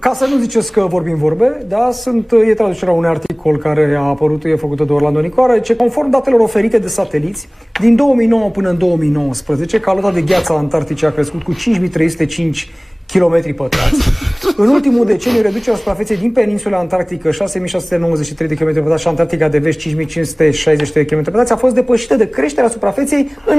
Ca să nu ziceți că vorbim vorbe, da, sunt, e traducerea unui articol care a apărut, e făcută de Orlando Nicoara, ce conform datelor oferite de sateliți, din 2009 până în 2019, calota de gheață antarctice a crescut cu 5305 km pătrați. În ultimul deceniu, reducerea suprafeței din peninsula antarctică 6693 de km pătrați și Antarctica de vest 5560 de km pătrați a fost depășită de creșterea suprafeței în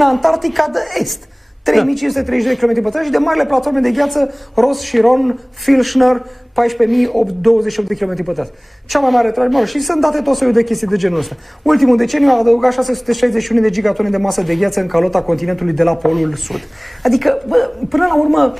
Antarctica de est. 3530 de km pătrați și de marile platforme de gheață Ross, Chiron, Filchner, 14.028 de km pătrați. Cea mai mare trage, și sunt date tot soiul de chestii de genul ăsta. Ultimul deceniu a adăugat 661 de gigatone de masă de gheață în calota continentului de la Polul Sud. Adică, bă, până la urmă,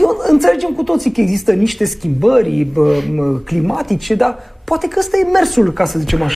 eu, înțelegem cu toții că există niște schimbări bă, climatice, dar poate că ăsta e mersul, ca să zicem așa.